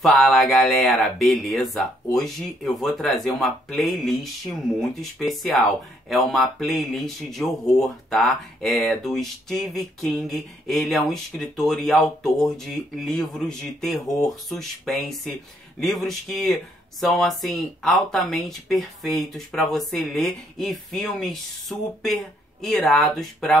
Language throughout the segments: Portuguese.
Fala galera, beleza? Hoje eu vou trazer uma playlist muito especial. É uma playlist de horror, tá? É do Steve King. Ele é um escritor e autor de livros de terror, suspense, livros que são assim altamente perfeitos para você ler e filmes super irados para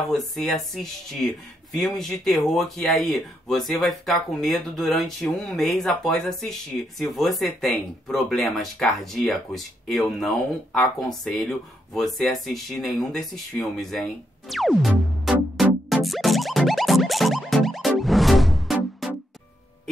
você assistir. Filmes de terror que aí você vai ficar com medo durante um mês após assistir. Se você tem problemas cardíacos, eu não aconselho você assistir nenhum desses filmes, hein?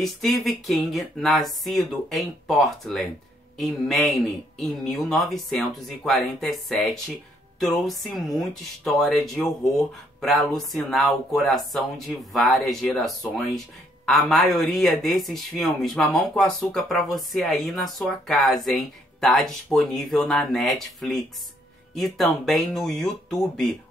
Steve King, nascido em Portland, em Maine, em 1947, trouxe muita história de horror para alucinar o coração de várias gerações. A maioria desses filmes, Mamão com Açúcar para você aí na sua casa, hein? Tá disponível na Netflix e também no YouTube,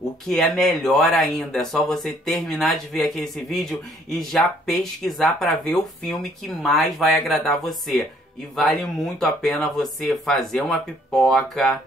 o que é melhor ainda. É só você terminar de ver aqui esse vídeo e já pesquisar para ver o filme que mais vai agradar você. E vale muito a pena você fazer uma pipoca,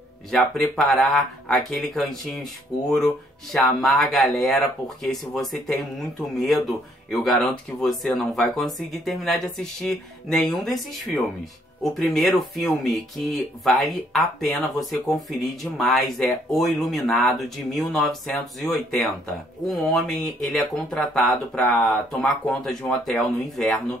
já preparar aquele cantinho escuro, chamar a galera, porque se você tem muito medo, eu garanto que você não vai conseguir terminar de assistir nenhum desses filmes. O primeiro filme que vale a pena você conferir demais é O Iluminado de 1980. Um homem, ele é contratado para tomar conta de um hotel no inverno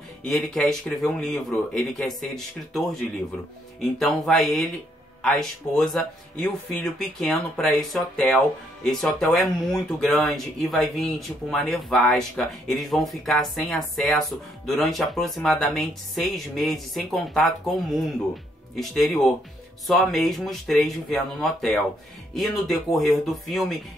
e ele quer escrever um livro, ele quer ser escritor de livro. Então vai ele a esposa e o filho pequeno para esse hotel. Esse hotel é muito grande e vai vir tipo uma nevasca. Eles vão ficar sem acesso durante aproximadamente seis meses, sem contato com o mundo exterior. Só mesmo os três vivendo no hotel. E no decorrer do filme,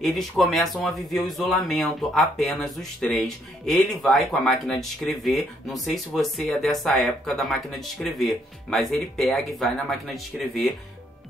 eles começam a viver o isolamento, apenas os três. Ele vai com a máquina de escrever, não sei se você é dessa época da máquina de escrever, mas ele pega e vai na máquina de escrever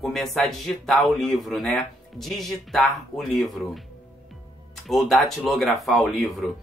começar a digitar o livro, né? Digitar o livro. Ou datilografar o livro.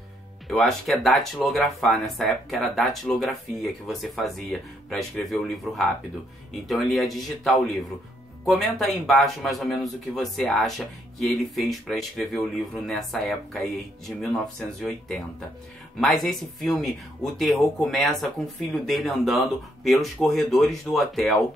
Eu acho que é datilografar. Nessa época era datilografia que você fazia para escrever o livro rápido. Então ele ia digitar o livro. Comenta aí embaixo mais ou menos o que você acha que ele fez para escrever o livro nessa época aí de 1980. Mas esse filme, o terror começa com o filho dele andando pelos corredores do hotel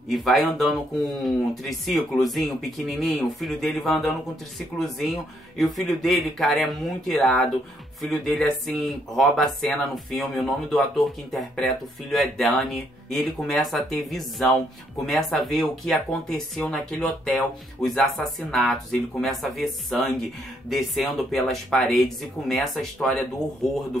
e vai andando com um triciclozinho pequenininho, o filho dele vai andando com um triciclozinho e o filho dele, cara, é muito irado. O filho dele, assim, rouba a cena no filme. O nome do ator que interpreta o filho é Danny. E ele começa a ter visão, começa a ver o que aconteceu naquele hotel, os assassinatos. Ele começa a ver sangue descendo pelas paredes e começa a história do horror do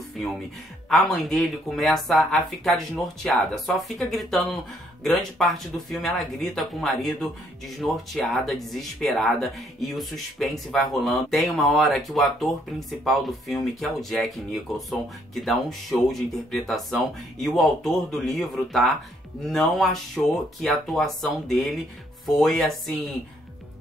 filme. A mãe dele começa a ficar desnorteada, só fica gritando Grande parte do filme ela grita com o marido, desnorteada, desesperada, e o suspense vai rolando. Tem uma hora que o ator principal do filme, que é o Jack Nicholson, que dá um show de interpretação, e o autor do livro, tá? Não achou que a atuação dele foi assim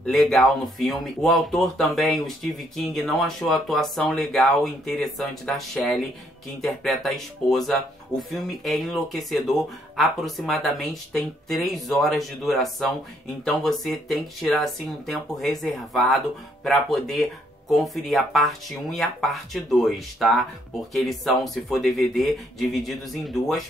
legal no filme. O autor também, o Steve King, não achou a atuação legal e interessante da Shelley, que interpreta a esposa. O filme é enlouquecedor, aproximadamente tem 3 horas de duração, então você tem que tirar assim um tempo reservado para poder conferir a parte 1 e a parte 2, tá? Porque eles são, se for DVD, divididos em duas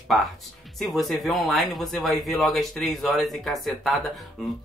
partes. Se você vê online, você vai ver logo as 3 horas e cacetada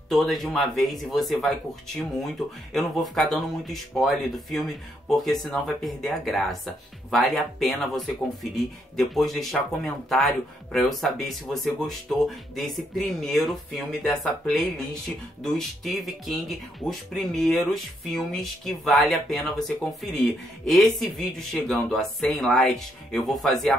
toda de uma vez e você vai curtir muito. Eu não vou ficar dando muito spoiler do filme, porque senão vai perder a graça. Vale a pena você conferir, depois deixar comentário para eu saber se você gostou desse primeiro filme dessa playlist do Steve King, os primeiros filmes que vale a pena você conferir. Esse vídeo chegando a 100 likes, eu vou fazer a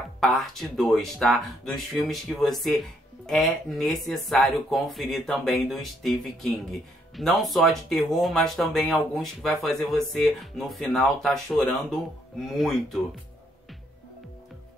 parte 2, tá? Dos filmes que você é necessário conferir também do Steve King. Não só de terror, mas também alguns que vai fazer você no final tá chorando muito.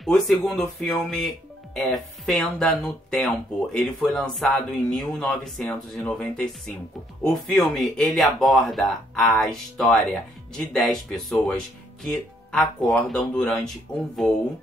O segundo filme é Fenda no Tempo. Ele foi lançado em 1995. O filme ele aborda a história de 10 pessoas que acordam durante um voo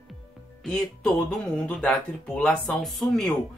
e todo mundo da tripulação sumiu.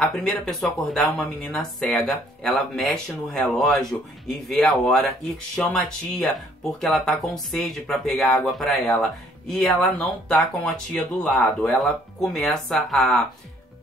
A primeira pessoa a acordar é uma menina cega. Ela mexe no relógio e vê a hora e chama a tia porque ela tá com sede para pegar água para ela. E ela não tá com a tia do lado. Ela começa a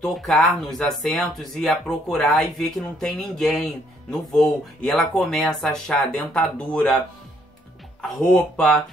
tocar nos assentos e a procurar e ver que não tem ninguém no voo. E ela começa a achar dentadura, roupa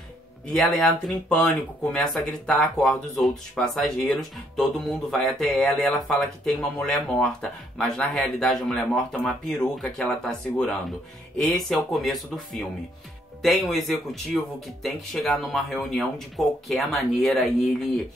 e ela entra em pânico, começa a gritar, acorda os outros passageiros, todo mundo vai até ela e ela fala que tem uma mulher morta, mas na realidade a mulher morta é uma peruca que ela está segurando. Esse é o começo do filme. Tem um executivo que tem que chegar numa reunião de qualquer maneira e ele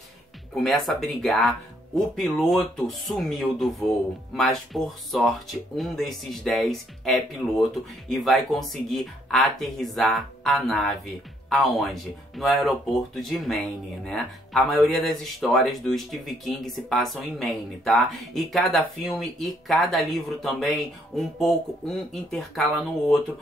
começa a brigar. O piloto sumiu do voo, mas por sorte um desses 10 é piloto e vai conseguir aterrizar a nave aonde? No aeroporto de Maine, né? A maioria das histórias do Steve King se passam em Maine, tá? E cada filme e cada livro também, um pouco, um intercala no outro,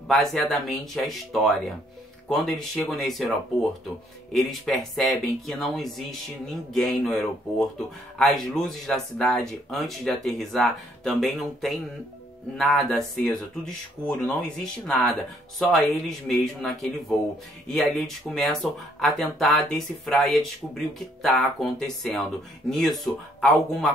baseadamente a história. Quando eles chegam nesse aeroporto, eles percebem que não existe ninguém no aeroporto. As luzes da cidade, antes de aterrizar, também não tem nada aceso, tudo escuro, não existe nada, só eles mesmos naquele voo. E ali eles começam a tentar decifrar e a descobrir o que está acontecendo. Nisso, alguma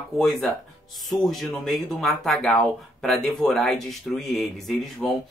coisa surge no meio do matagal para devorar e destruir eles. Eles vão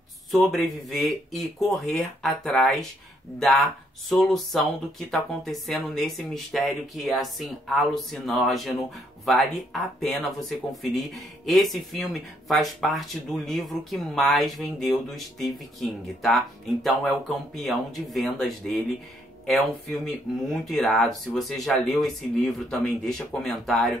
sobreviver e correr atrás da solução do que está acontecendo nesse mistério que é assim alucinógeno. Vale a pena você conferir. Esse filme faz parte do livro que mais vendeu do Steve King, tá? Então é o campeão de vendas dele. É um filme muito irado. Se você já leu esse livro, também deixa comentário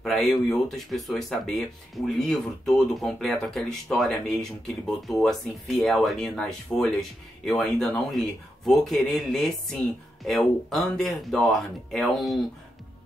para eu e outras pessoas saber. O livro todo completo, aquela história mesmo que ele botou assim fiel ali nas folhas, eu ainda não li. Vou querer ler sim. É o Underdorn. É um,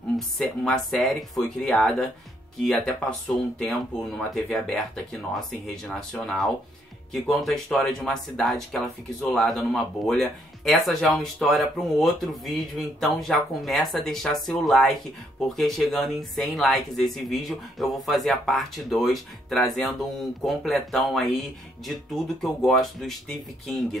um uma série que foi criada que até passou um tempo numa TV aberta aqui nossa em rede nacional que conta a história de uma cidade que ela fica isolada numa bolha essa já é uma história para um outro vídeo, então já começa a deixar seu like, porque chegando em 100 likes esse vídeo, eu vou fazer a parte 2, trazendo um completão aí de tudo que eu gosto do Steve King,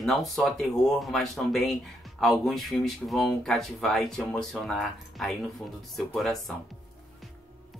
não só terror, mas também alguns filmes que vão cativar e te emocionar aí no fundo do seu coração.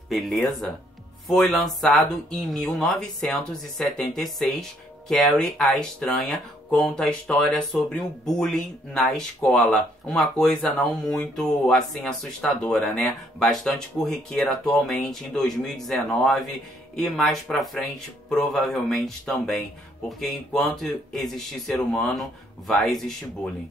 Beleza? Foi lançado em 1976 Carrie a Estranha conta a história sobre o bullying na escola. Uma coisa não muito assim assustadora, né? Bastante corriqueira atualmente em 2019 e mais para frente provavelmente também, porque enquanto existir ser humano, vai existir bullying.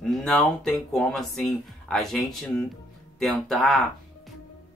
Não tem como assim a gente tentar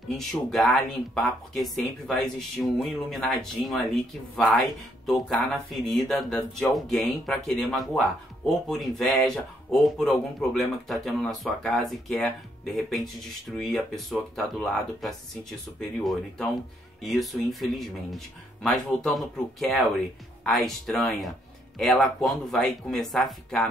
enxugar, limpar, porque sempre vai existir um iluminadinho ali que vai tocar na ferida de alguém para querer magoar, ou por inveja, ou por algum problema que está tendo na sua casa e quer de repente destruir a pessoa que está do lado para se sentir superior. Então, isso infelizmente. Mas voltando para o Carrie, a estranha, ela quando vai começar a ficar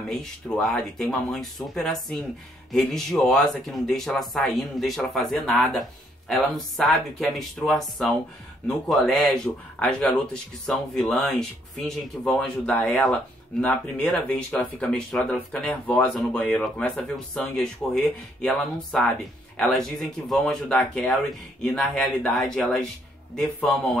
menstruada e tem uma mãe super assim religiosa que não deixa ela sair, não deixa ela fazer nada ela não sabe o que é menstruação. No colégio, as garotas que são vilãs fingem que vão ajudar ela. Na primeira vez que ela fica menstruada, ela fica nervosa no banheiro. Ela começa a ver o sangue a escorrer e ela não sabe. Elas dizem que vão ajudar a Carrie e na realidade elas defamam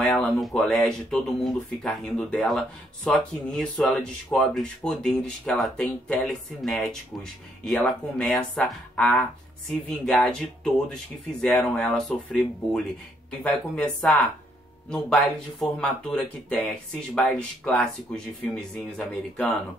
ela no colégio, todo mundo fica rindo dela. Só que nisso ela descobre os poderes que ela tem telecinéticos e ela começa a se vingar de todos que fizeram ela sofrer bullying. E vai começar no baile de formatura que tem, esses bailes clássicos de filmezinhos americanos.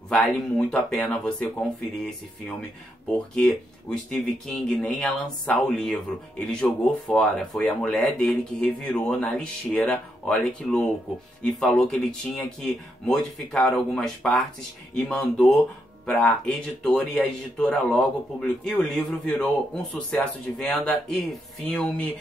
Vale muito a pena você conferir esse filme, porque o Steve King nem ia lançar o livro, ele jogou fora. Foi a mulher dele que revirou na lixeira, olha que louco, e falou que ele tinha que modificar algumas partes e mandou para editora e a editora logo publicou. E o livro virou um sucesso de venda e filme.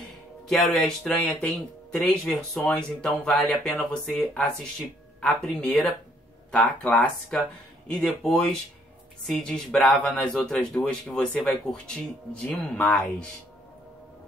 Quero e a Estranha tem três versões, então vale a pena você assistir a primeira, tá? Clássica, e depois se desbrava nas outras duas que você vai curtir demais.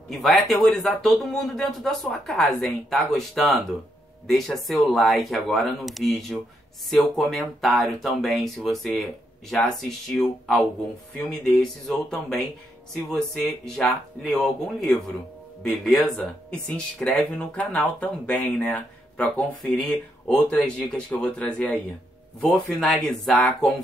E vai aterrorizar todo mundo dentro da sua casa, hein? Tá gostando? Deixa seu like agora no vídeo, seu comentário também se você já assistiu algum filme desses ou também se você já leu algum livro, beleza? E se inscreve no canal também, né? Para conferir outras dicas que eu vou trazer aí. Vou finalizar com um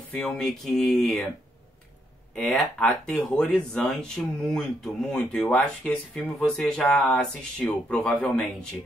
filme que é aterrorizante muito, muito. Eu acho que esse filme você já assistiu, provavelmente.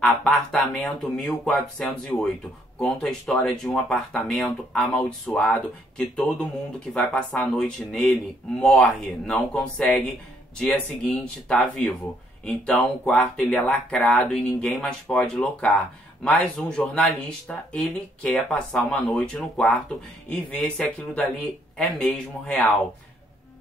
Apartamento 1408. Conta a história de um apartamento amaldiçoado que todo mundo que vai passar a noite nele morre, não consegue dia seguinte estar tá vivo. Então o quarto ele é lacrado e ninguém mais pode locar. Mas um jornalista, ele quer passar uma noite no quarto e ver se aquilo dali é mesmo real.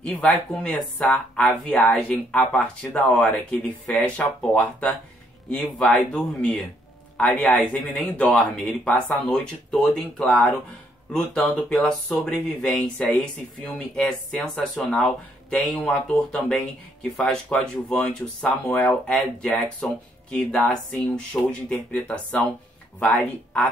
E vai começar a viagem a partir da hora que ele fecha a porta e vai dormir. Aliás, ele nem dorme, ele passa a noite toda em claro lutando pela sobrevivência. Esse filme é sensacional. Tem um ator também que faz coadjuvante, o Samuel L. Jackson, que dá assim um show de interpretação. Vale a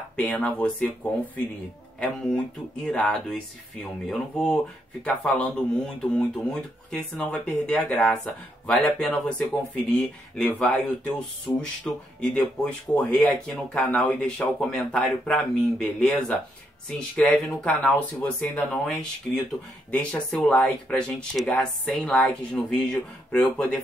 pena você conferir é muito irado esse filme. Eu não vou ficar falando muito, muito, muito, porque senão vai perder a graça. Vale a pena você conferir, levar aí o teu susto e depois correr aqui no canal e deixar o comentário pra mim, beleza? Se inscreve no canal se você ainda não é inscrito. Deixa seu like pra gente chegar a 100 likes no vídeo para eu poder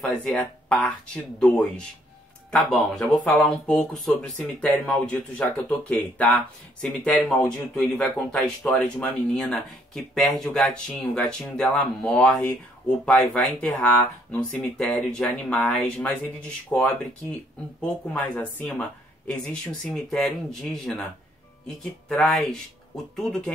fazer a parte 2. Tá bom, já vou falar um pouco sobre o Cemitério Maldito já que eu toquei, tá? Cemitério Maldito, ele vai contar a história de uma menina que perde o gatinho, o gatinho dela morre, o pai vai enterrar num cemitério de animais, mas ele descobre que um pouco mais acima existe um cemitério indígena e que traz o tudo que é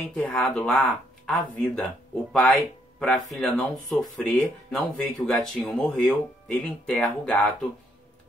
enterrado lá à vida. O pai para a filha não sofrer, não ver que o gatinho morreu, ele enterra o gato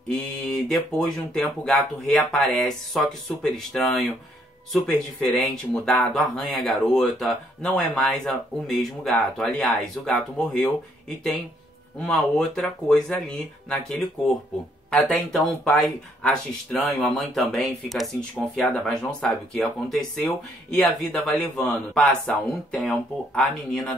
e depois de um tempo o gato reaparece, só que super estranho, super diferente, mudado, arranha a garota, não é mais a, o mesmo gato. Aliás, o gato morreu e tem uma outra coisa ali naquele corpo. Até então o pai acha estranho, a mãe também fica assim desconfiada, mas não sabe o que aconteceu e a vida vai levando. Passa um tempo, a menina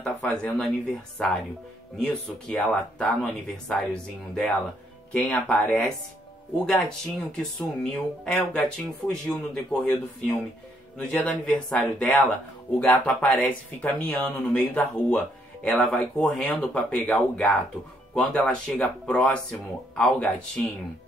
tá fazendo aniversário. Nisso que ela tá no aniversáriozinho dela, quem aparece? O gatinho que sumiu. É, o gatinho fugiu no decorrer do filme. No dia do aniversário dela, o gato aparece e fica miando no meio da rua. Ela vai correndo para pegar o gato. Quando ela chega próximo ao gatinho,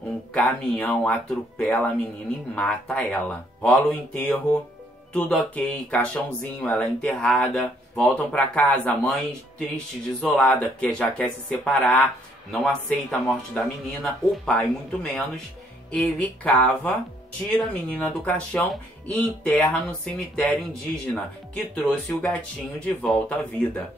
um caminhão atropela a menina e mata ela. Rola o enterro, tudo ok, caixãozinho, ela é enterrada. Voltam para casa, a mãe triste, desolada, porque já quer se separar não aceita a morte da menina, o pai muito menos. Ele cava, tira a menina do caixão e enterra no cemitério indígena que trouxe o gatinho de volta à vida.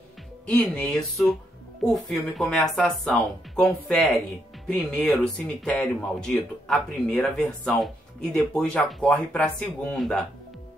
E nisso o filme começa a ação. Confere primeiro o Cemitério Maldito, a primeira versão, e depois já corre para a segunda.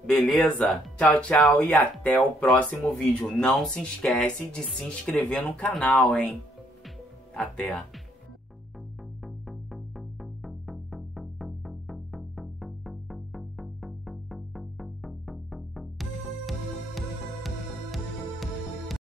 Beleza? Tchau, tchau e até o próximo vídeo. Não se esquece de se inscrever no canal, hein? Até!